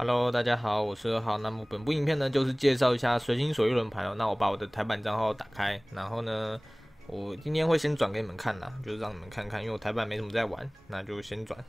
Hello，大家好，我是二号。那么本部影片呢，就是介绍一下随心所欲轮盘哦。那我把我的台版账号打开，然后呢，我今天会先转给你们看啦，就是让你们看看，因为我台版没什么在玩，那就先转。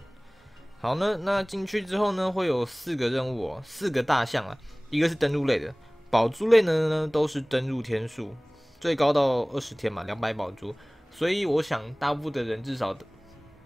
好呢，那进去之后呢，会有四个任务哦，四个大项啊。一个是登录类的，宝珠类的呢都是登录天数，最高到二十天嘛，两百宝珠。所以我想大部分的人至少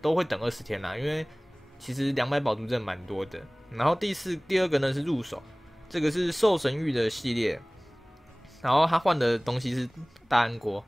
都会等二十天啦，因为其实两百宝珠真的蛮多的。然后第四第二个呢是入手，这个是兽神域的系列，然后他换的东西是大安国，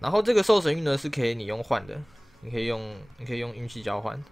然后这个兽神域呢是可以你用换的，你可以用你可以用运气交换，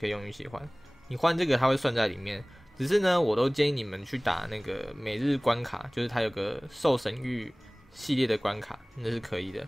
可以用运气换，你换这个它会算在里面，只是呢我都建议你们去打那个每日关卡，就是它有个兽神域系列的关卡，那是可以的，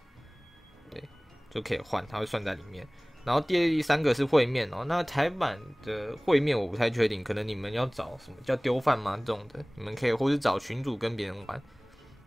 就可以换，它会算在里面。然后第三个是会面哦，那台版的会面我不太确定，可能你们要找什么叫丢饭吗这种的，你们可以或者找群主跟别人玩，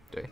对，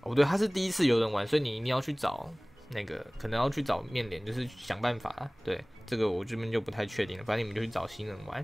哦不对，他是第一次有人玩，所以你一定要去找那个，可能要去找面脸，就是想办法，对，这个我这边就不太确定了，反正你们就去找新人玩。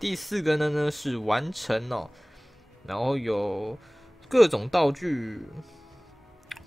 第四个呢呢是完成哦，然后有各种道具。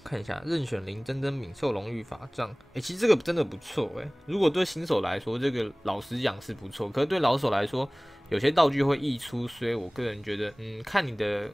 看一下，任选林真真敏寿荣誉法杖，诶，其实这个真的不错诶。如果对新手来说，这个老实讲是不错，可是对老手来说，有些道具会溢出，所以我个人觉得，嗯，看你的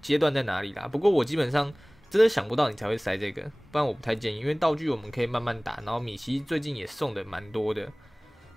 阶段在哪里啦。不过我基本上真的想不到你才会塞这个，不然我不太建议，因为道具我们可以慢慢打。然后米奇最近也送的蛮多的。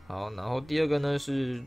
好，然后第二个呢是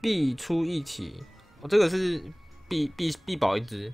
必出一体，哦，这个是必必必保一只，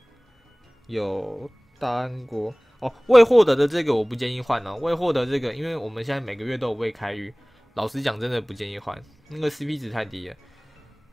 有大安国。哦，未获得的这个我不建议换哦。未获得这个，因为我们现在每个月都有未开预，老实讲，真的不建议换，那个 CP 值太低了。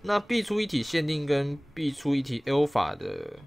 那必出一体限定跟必出一体 Alpha 的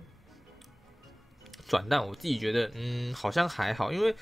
转蛋，我自己觉得，嗯，好像还好，因为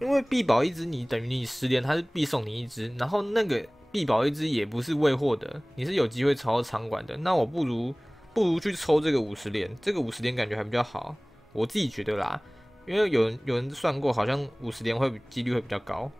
因为必保一只，你等于你十连，它是必送你一只，然后那个必保一只也不是未获得，你是有机会抽到场馆的。那我不如不如去抽这个五十连，这个五十连感觉还比较好，我自己觉得啦。因为有人有人算过，好像五十连会几率会比较高。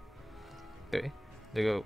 对，那个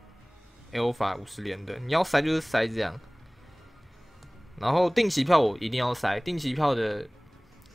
L 法五十连的，你要塞就是塞这样。然后定期票我一定要塞，定期票的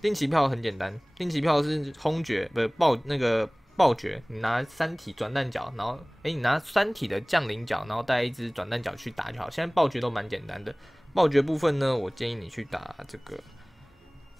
定期票很简单，定期票是轰绝不是爆那个爆绝，你拿三体转弹角，然后诶，你拿三体的降临角，然后带一只转弹角去打就好。现在爆绝都蛮简单的，爆绝部分呢，我建议你去打这个，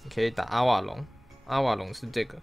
你可以打阿瓦隆，阿瓦隆是这个。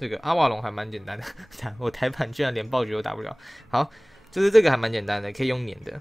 这个阿瓦隆还蛮简单的，我台盘居然连暴菊都打不了。好，就是这个还蛮简单的，可以用碾的。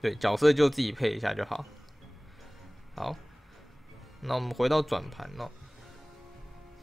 对，角色就自己配一下就好。好，那我们回到转盘哦。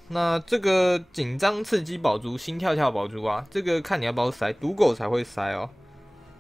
那这个紧张刺激宝珠、心跳跳宝珠啊，这个看你要不要塞，赌狗才会塞哦。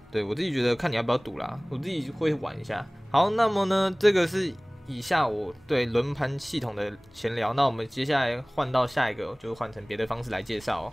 对我自己觉得看你要不要赌啦，我自己会玩一下。好，那么呢，这个是。以下我对轮盘系统的闲聊，那我们接下来换到下一个，就换成别的方式来介绍。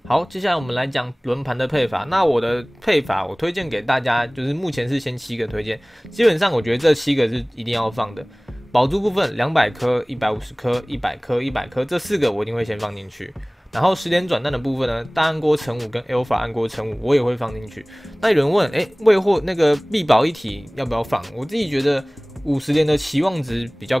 好，接下来我们来讲轮盘的配法。那我的配法，我推荐给大家，就是目前是先七个推荐。基本上我觉得这七个是一定要放的。宝珠部分，两百颗、一百五十颗、一百颗、一百颗，这四个我一定会先放进去。然后十点转蛋的部分呢，大安锅乘五跟 Alpha 安锅乘五，我也会放进去。那有人问，哎，未获那个必保一体要不要放？我自己觉得。五十连的期望值比较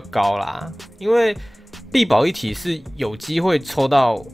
高啦，因为必保一体是有机会抽到，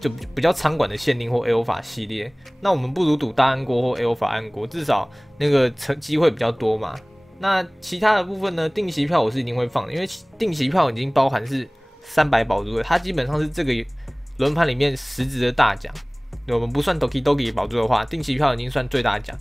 就比较仓管的限定或 L 法系列。那我们不如赌大安国或 L 法安国，至少那个成机会比较多嘛。那其他的部分呢？定期票我是一定会放的，因为定期票已经包含是三百宝珠了，它基本上是这个轮盘里面实质的大奖。我们不算 Doki Doki 宝珠的话，定期票已经算最大奖。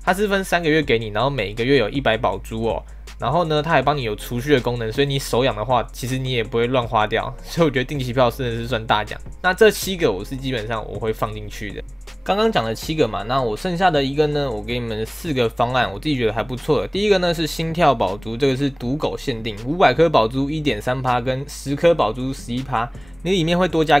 它是分三个月给你，然后每一个月有一百宝珠哦，然后呢，它还帮你有储蓄的功能，所以你手痒的话，其实你也不会乱花掉，所以我觉得定期票真的是算大奖。那这七个我是基本上我会放进去的。刚刚讲了七个嘛，那我剩下的一个呢，我给你们四个方案，我自己觉得还不错的。第一个呢是心跳宝珠，这个是赌狗限定，五百颗宝珠一点三趴，跟十颗宝珠十一趴。你里面会多加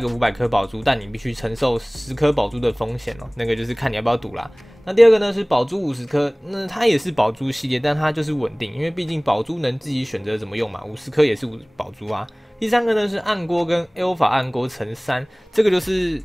个五百颗宝珠，但你必须承受十颗宝珠的风险哦。那个就是看你要不要赌啦。那第二个呢是宝珠五十颗，那它也是宝珠系列，但它就是稳定，因为毕竟宝珠能自己选择怎么用嘛。五十颗也是五宝珠啊。第三个呢是暗锅跟 L 法暗锅乘三，这个就是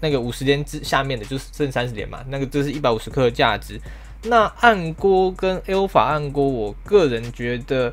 那个五十连之下面的，就是剩三十连嘛。那个就是一百五十克的价值。那暗锅跟 L 法暗锅，我个人觉得。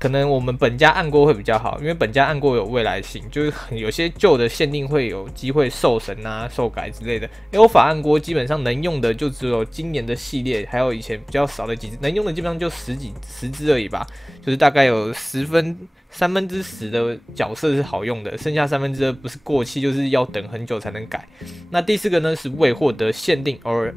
可能我们本家按锅会比较好，因为本家按锅有未来性，就是有些旧的限定会有机会受神啊、受改之类的。L 法按锅基本上能用的就只有今年的系列，还有以前比较少的几只，能用的基本上就十几十只而已吧，就是大概有十分三分之十的角色是好用的，剩下三分之二不是过期就是要等很久才能改。那第四个呢是未获得限定而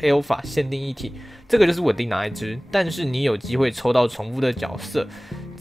L 法限定一体，这个就是稳定拿一只，但是你有机会抽到重复的角色。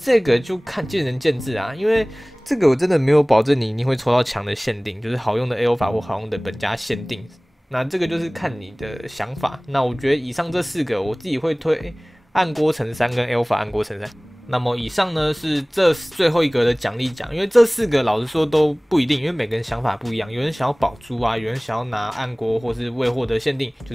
这个就看见仁见智啊，因为这个我真的没有保证你一定会抽到强的限定，就是好用的 A O 法或好用的本家限定。那这个就是看你的想法。那我觉得以上这四个，我自己会推暗锅乘三跟 A O 法暗锅乘三。那么以上呢是这最后一格的奖励奖，因为这四个老实说都不一定，因为每个人想法不一样。有人想要宝珠啊，有人想要拿暗锅，或是未获得限定，就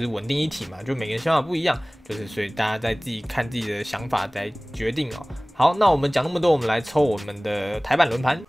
是稳定一体嘛，就每个人想法不一样，就是所以大家在自己看自己的想法再决定哦。好，那我们讲那么多，我们来抽我们的台版轮盘。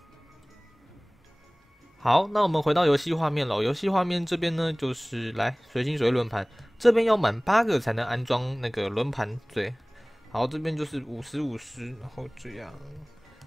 好，那我们回到游戏画面了。游戏画面这边呢，就是来随心随轮盘，这边要满八个才能安装那个轮盘对。好，这边就是五十五十，然后这样，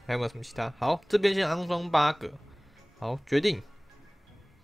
还有没有什么其他？好，这边先安装八个。好，决定。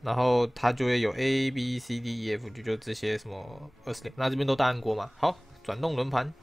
然后它就会有 A B C D E F，就就这些什么二十点。那这边都大暗锅嘛？好，转动轮盘。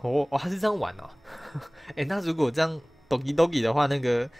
哦哦，还是这样玩哦。哎，那如果这样 dogi dogi 的话，那个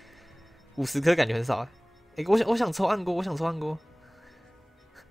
五十颗感觉很少哎。哎，我想我想抽暗锅，我想抽暗锅，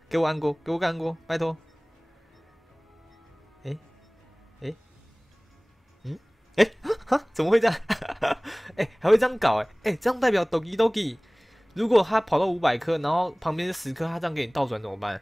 给我暗锅，给我个暗锅，拜托。哎 哈怎么会这样？哎，还会这样搞哎哎，这样代表 dogi dogi，如果他跑到五百颗，然后旁边十颗，他这样给你倒转怎么办？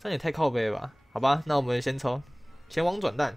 这样也太靠背了吧？好吧，那我们先抽，前往转蛋。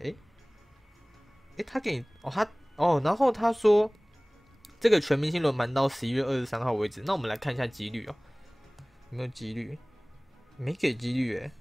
哎。诶，他给你哦，他哦，然后他说这个全明星轮盘到十一月二十三号为止。那我们来看一下几率哦，有没有几率？没给几率诶。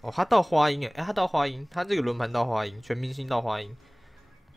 哦，他到花音诶，诶，他到花音，他这个轮盘到花音，全明星到花音。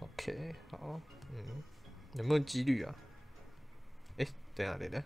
OK，好，嗯，有没有几率啊？诶，等下，等下。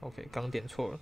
OK，刚点错了。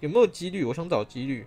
有没有几率？我想找几率。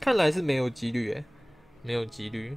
看来是没有几率诶。没有几率。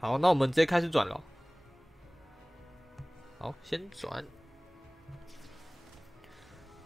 好，那我们直接开始转了。好，先转。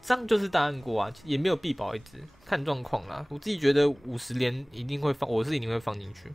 这样就是大暗锅啊，也没有必保一只，看状况啦。我自己觉得五十连一定会放，我是一定会放进去。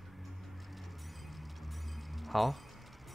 好，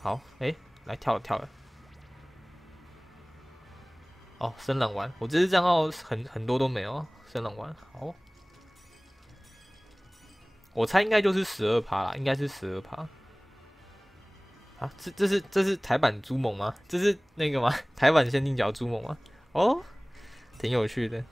好，哎，来跳了跳了。哦，深蓝丸，我这次账号很很多都没有深蓝丸。好。我猜应该就是十二趴啦，应该是十二趴。啊，这这是这是台版朱猛吗？这是那个吗？台版限定角朱猛吗？哦，挺有趣的。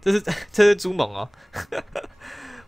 这是 这是猪猛哦。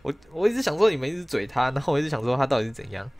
我我一直想说你们一直嘴他，然后我一直想说他到底是怎样。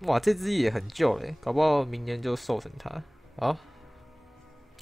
哇，这只也很旧嘞，搞不好明年就瘦成他。好，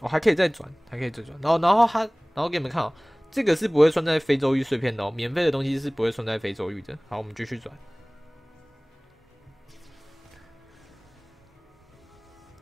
我还可以再转，还可以再转。然后然后他，然后给你们看哦。这个是不会算在非洲玉碎片的哦，免费的东西是不会算在非洲玉的。好，我们继续转。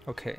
OK，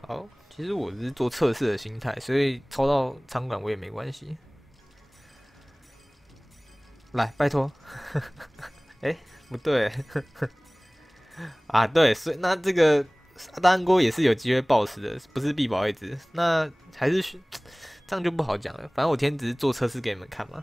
好，其实我是做测试的心态，所以抽到场馆我也没关系。来，拜托。哎，不对。啊，对，所以那这个单锅也是有机会爆死的，不是必保一只。那还是。这样就不好讲了，反正我今天只是做测试给你们看嘛。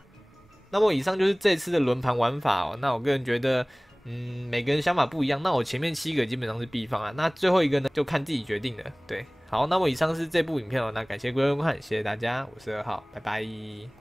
那么以上就是这次的轮盘玩法哦。那我个人觉得，嗯，每个人想法不一样。那我前面七个基本上是必放啊，那最后一个呢就看自己决定的。对，好，那么以上是这部影片哦。那感谢各位观看，谢谢大家，我是二号，拜拜。